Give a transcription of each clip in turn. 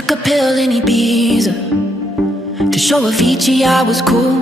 took a pill in Ibiza To show Avicii I was cool.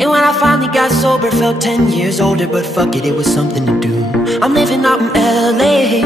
And when I finally got sober Felt 10 years older But fuck it, it was something to do. I'm living out in L.A.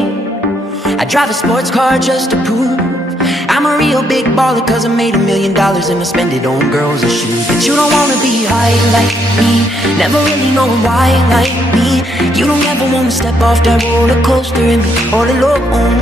I drive a sports car just to prove I'm a real big baller Cause I made a million dollars And I spend it on girls and shoes. But you don't wanna be high like me. Never really knowing why like me. You don't ever wanna step off that roller coaster And be all alone.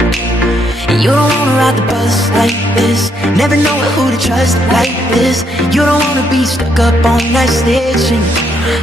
You don't wanna ride the bus like this. Never know who to trust like this. You don't wanna be stuck up on that stage singing.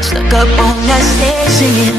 Stuck up on that stage singing.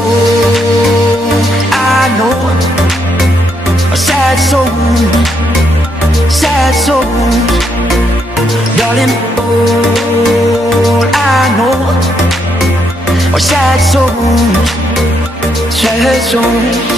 Oh, I know. A sad soul. Sad soul. Darling, I know Are sad souls Sad souls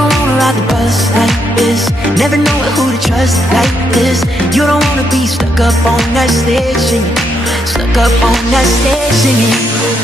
this. Never know who to trust like this. You don't wanna be stuck up on that stage singing. Stuck up on that stage singing.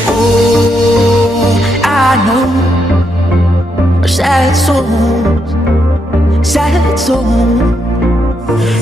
Oh, I know. Are sad souls. Sad souls.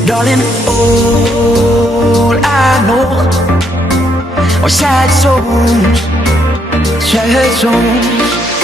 Darling, all I know Are sad souls. Sad souls